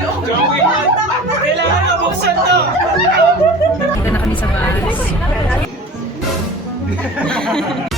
Joey, kailangan mabuksan to. Dito na kami sa bus.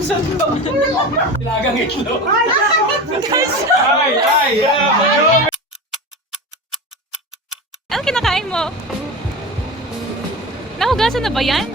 Mabuksan to. Ilagang itlog. Ay, ay, ay. Ano kinakain mo? Nahugasan na ba yan?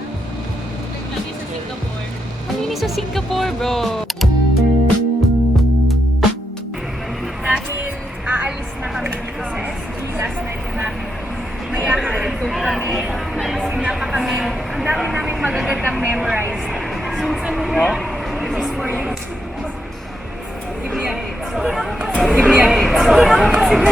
Lagi sa Singapore. Ang sa Singapore, bro.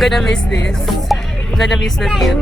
Gonna miss this. I'm gonna miss the view.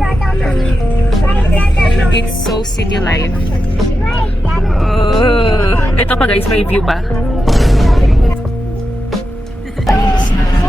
It's so city life. Oh, ito pa guys, may view na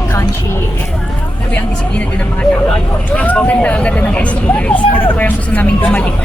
country and grabe ang disiplina din ng mga tao. Ganda, ganda ng SG guys. At parang gusto namin bumalik.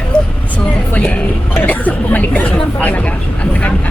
So hopefully, bumalik na siya talaga. Ang ganda.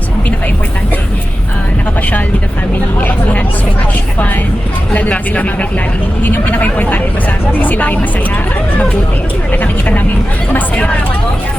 So ang pinaka-importante, uh, nakapasyal with the family and we had so much fun. Lalo na sila naglali. Yun yung pinaka-importante pa sa amin. Sila ay masaya at mabuti. At nakikita namin masaya.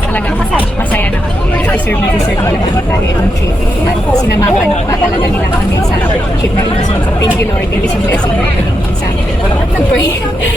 Talagang masaya na kami. Deserve na deserve nila namin talaga yung trip. At sinamahan pa talaga nila kami sa trip na ito. So thank you Lord. Thank you sa blessing na naging sa amin. Nag-pray.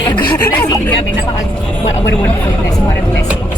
Blessing grabe. Napaka what a wonderful blessing. What a blessing.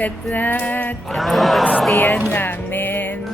Look at that. Ito pagstayan namin.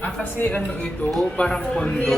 Ah, kasi ano ito, parang condo.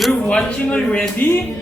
You're watching already?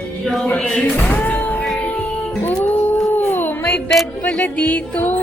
You're watching? Oh, may bed pala dito.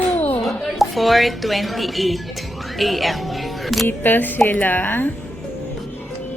4.28 a.m. Dito sila.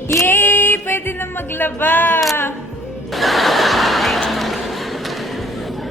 Yay! Pwede na maglaba!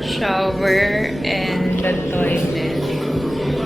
Shower and the toilet.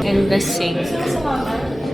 And the sink.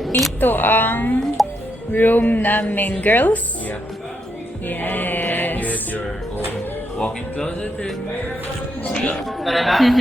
Dito ang room namin, girls. Yeah. Yes. Get your own walk-in closet and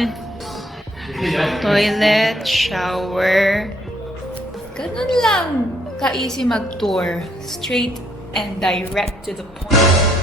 Toilet, shower. Ganun lang. Ka-easy mag-tour. Straight and direct to the point.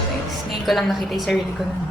Guys, ngayon ko lang nakita yung sarili ko na.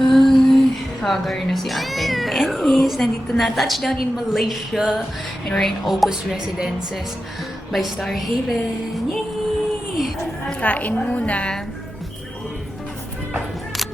Ay, hagar na si ate. Anyways, nandito na. Touchdown in Malaysia. And we're in Opus Residences by Star Haven. Yay! Kain muna.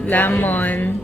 lemon.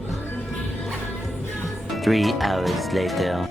Three hours later.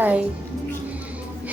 Hi.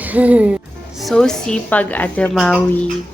so sipag, Ate Maui.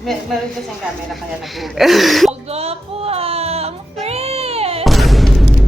Gwapo ah! Ang fresh!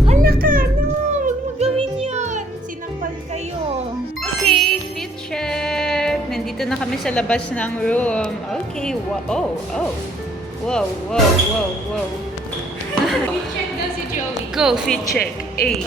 Hala ka, no! Huwag mo gawin yun! Sinampal kayo. Okay, fit check. Nandito na kami sa labas ng room. Okay, wow. Oh, oh. Wow, wow, wow, wow. fit check daw si Joey. Go, fit check. Ay.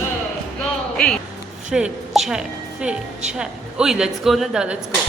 Go! Ay. Fit check, fit check. Uy, let's go na daw, let's go.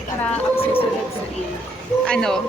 Letra ang susunod sa A? Ano?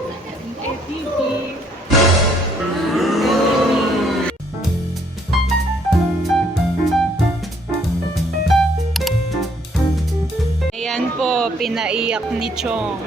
Ayan po, pinaiyak ni Chong.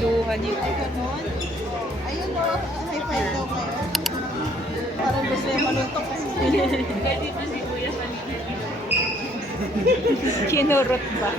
Luha niya. Ayun o, high five daw kayo. Parang gusto niya maluntok kasi. Kinurot ba?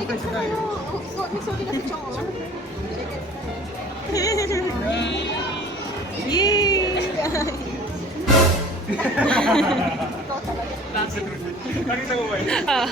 Yay! Ah.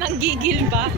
Nanggigil ba?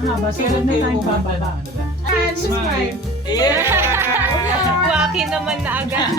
Mahaba. So, huwag na tayong bababa. And subscribe. Yeah! Waki naman na agad.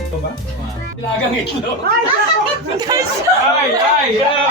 Ito ba? Ilagang itlog. Ay, ay, ay!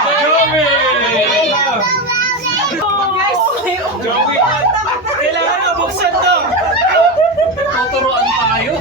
Joey! Joey! Kailangan mabuksan to! Tuturuan tayo.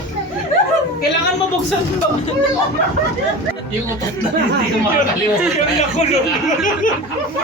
Kailangan mabuksan to. yung utot na hindi ko makakalimutan. Yung nakulog.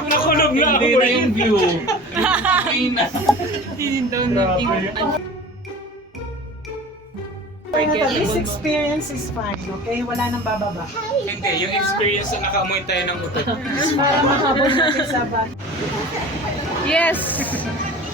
nakulog na Hindi na yung view. Hindi na. This experience is fine, okay? Wala nang bababa. Hindi, yung experience na nakaamoy tayo ng utot. Para mahabol natin sa bat. Yes!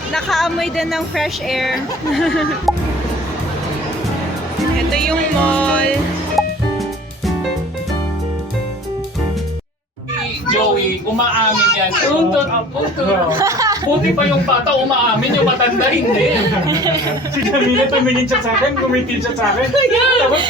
Nakaamoy din ng fresh air. Ito yung mall. Joey, umaamin yan. Untot, untot. Buti pa yung bata umaamin, yung matanda hindi. Si Camila tumingin siya sa akin, gumitin siya sa akin. Tapos,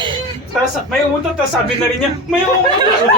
tapos may umutot, tapos sabi na rin niya, may umutot.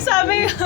Sabi ko.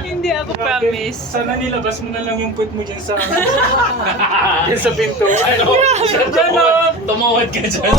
Hindi ako promise. Sana nilabas mo na lang yung put mo dyan sa dyan sa pinto. Ano? Dyan o! Tumuhod ka dyan.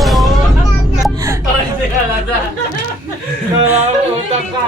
Para hindi halata. Nakakautang ka.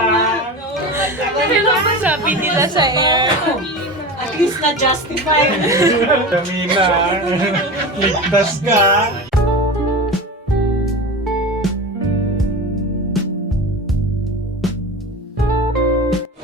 Ano ba sabi nila sa air? At least na-justify. Camila, ligtas ka.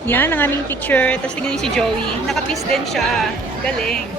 Yan ang aming picture. Tapos tingnan si Joey. Nakapis din siya. Galing.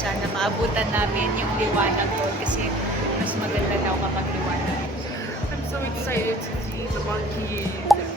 Sana maabutan namin yung liwanag ko kasi mas maganda daw kapag liwanag. I'm so excited to see the monkeys.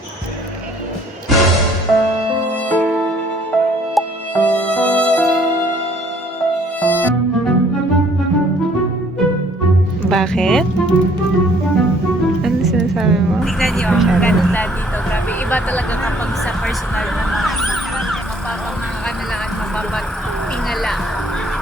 Bakit? Ano sinasabi mo? Tignan niyo, ganda dito. Grabe, iba talaga kapag sa personal na mapapang lang at mapapagtingala.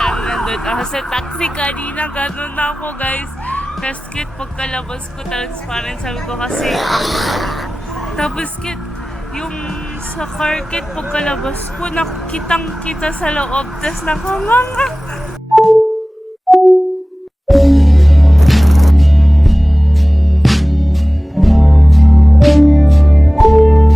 Ang nandun ako sa taxi kanina, ganun na ako guys. Tapos kit, pagkalabas ko, transparent sabi ko kasi. Tapos kit, yung sa car kit, pagkalabas ko, nakitang kita sa loob. Tapos nakanganga.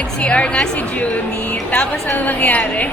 nag-CR nga si Junie. Tapos, ano nangyari?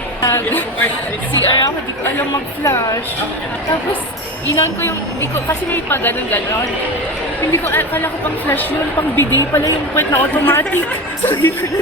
CR ako, di ko alam mag-flash. Tapos, inan ko yung, di ko, kasi may pa ganun ganon. Hindi ko, akala ko pang flash yun, pang bidet pala yung puwet na automatic. so, di ko na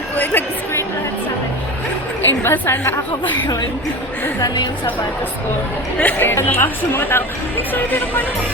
And basa na ako ngayon. Basa na yung sapatos ko. And anong ako sa mga tao, ay, sorry, pero paano yun?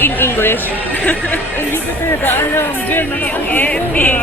In English. Hindi ko talaga alam. Jen, Ang epic.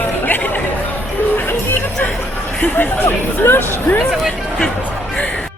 Flash, girl!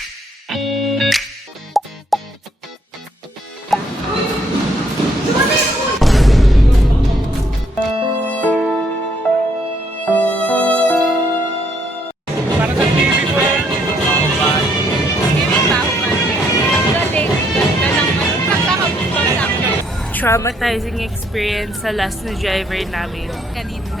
Traumatizing experience sa last na driver namin. Kanina.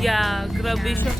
Yeah, grabe siya.